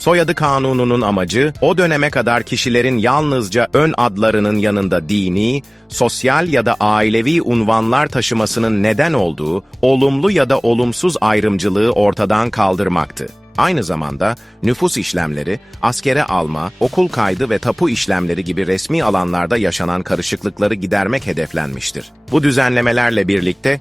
Soyadı kanununun amacı, o döneme kadar kişilerin yalnızca ön adlarının yanında dini, sosyal ya da ailevi unvanlar taşımasının neden olduğu olumlu ya da olumsuz ayrımcılığı ortadan kaldırmaktı. Aynı zamanda nüfus işlemleri, askere alma, okul kaydı ve tapu işlemleri gibi resmi alanlarda yaşanan karışıklıkları gidermek hedeflenmiştir. Bu düzenlemelerle birlikte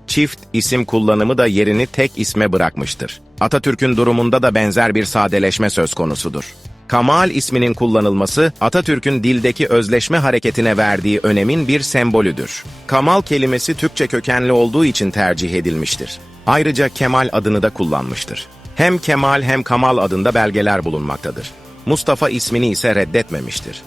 çift isim kullanımı da yerini tek isme bırakmıştır. Atatürk'ün durumunda da benzer bir sadeleşme söz konusudur. Kamal isminin kullanılması Atatürk'ün dildeki özleşme hareketine verdiği önemin bir sembolüdür. Kamal kelimesi Türkçe kökenli olduğu için tercih edilmiştir. Ayrıca Kemal adını da kullanmıştır. Hem Kemal hem Kamal adında belgeler bulunmaktadır. Mustafa ismini ise reddetmemiştir.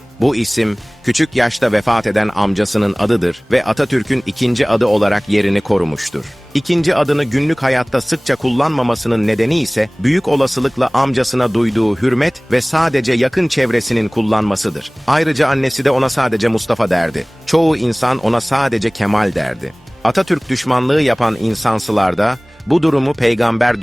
Bu isim, küçük yaşta vefat eden amcasının adıdır ve Atatürk'ün ikinci adı olarak yerini korumuştur. İkinci adını günlük hayatta sıkça kullanmamasının nedeni ise büyük olasılıkla amcasına duyduğu hürmet ve sadece yakın çevresinin kullanmasıdır. Ayrıca annesi de ona sadece Mustafa derdi. Çoğu insan ona sadece Kemal derdi. Atatürk düşmanlığı yapan insansılar da bu durumu peygamber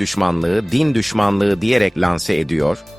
düşmanlığı, din düşmanlığı diyerek lanse ediyor